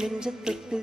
நெஞ்ச தொட்டு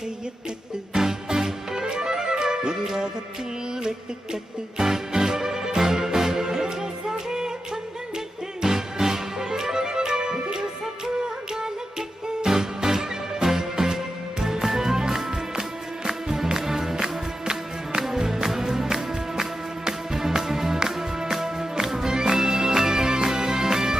ரக்கமா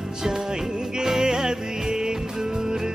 நாளும் இங்கே அது ஏங்கூரு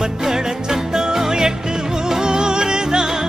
மக்கள சத்தம் எட்டு ஊருதான்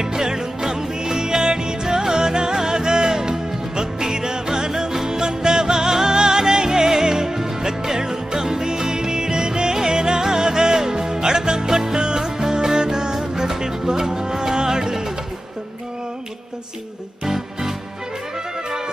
எட்டணும்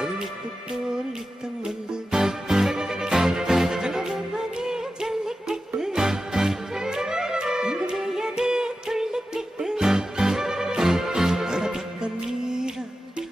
கருவிட்டு போர் யுத்தம் வந்து.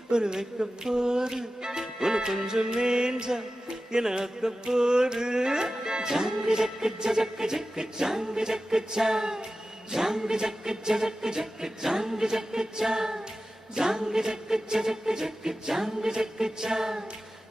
ஒரு வைக்க போரு. ஒரு கொஞ்சம் மேஞ்சா என அக்க போரு. ஜங்கு ஜக்கு ஜக்கு ஜக்கு ஜங்கு ஜக்கு சா ஜங்கு ஜக்கு ஜக்கு ஜக்கு ஜங்கு ஜக்கு சா ஜாங்கு ஜக்கு ஜக்கு ஜக்கு ஜாங்கு ஜக்கு சா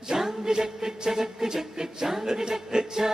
ஜாங்கு ஜக்கு ஜக்கு ஜக்கு ஜாங்கு ஜக்கு சா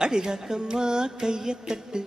அடிகாக்கம்மா கைய தட்டு.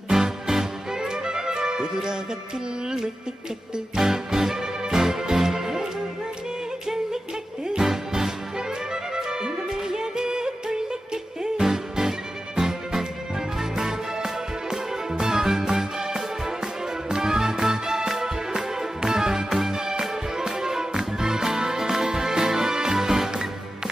புது ராகத்தில் மெட்டுக்கட்டு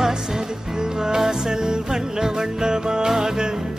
வாசலுக்கு வாசல் வண்ண வண்ணமாக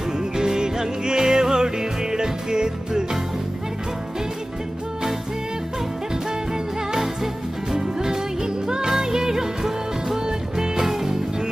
இங்கே அங்கே ஓடி விளக்கேத்து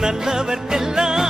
நல்லவர்க்கெல்லாம்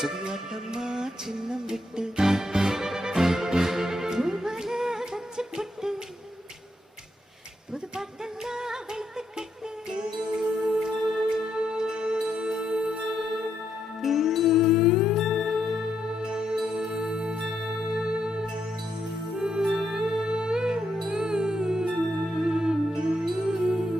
சுதியாட்டம்மா சின்னம் விட்டு.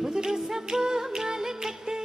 പുതൊരു സഭാമാല കെട്ട്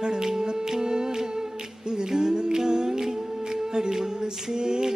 കടന്നപ്പോലെ ഇത് നാനം താണ്ടി അടിമണ്ണ് സേര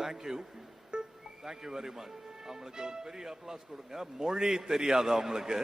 thank you thank you very much அவங்களுக்கு ஒரு பெரிய அப்ளாஸ் கொடுங்க. மொழி தெரியாது அவங்களுக்கு.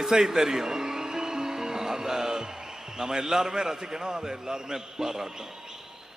இசை தெரியும். அத நம்ம எல்லாருமே ரசிக்கணும் அதை எல்லாருமே பாராட்டணும்.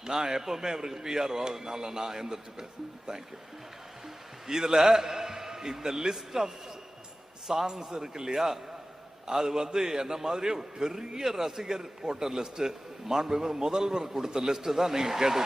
நான் எப்பவுமே அவருக்கு பிஆர் அதனால நான் எந்திரிச்சு பேசுறேன். தேங்க்யூ இதுல இந்த லிஸ்ட் ஆஃப் சாங்ஸ் இருக்கு இல்லையா? அது வந்து என்ன மாதிரி? பெரிய ரசிகர் போட்ட லிஸ்ட் மாண்புமிகு முதல்வர் கொடுத்த லிஸ்ட் தான் நீங்க கேட்டு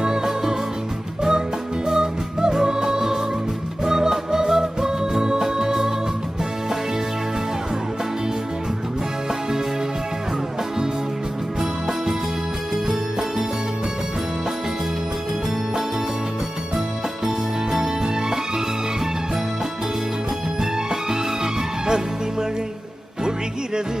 தெரிகிறது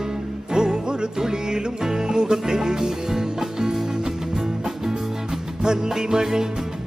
ஒவ்வொரு துளியிலும் முகம் தெரிகிறது. அந்தி மழை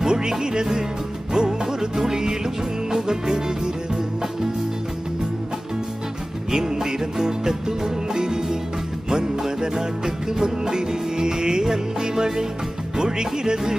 ஒழிகிறது ஒவ்வொரு துளியிலும் முகம் தெரிகிறது. இந்திரன் தோட்டத்து முந்திரியே மன்மத நாட்டுக்கு முந்திரியே. அந்தி மழை ஒழிகிறது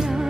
love.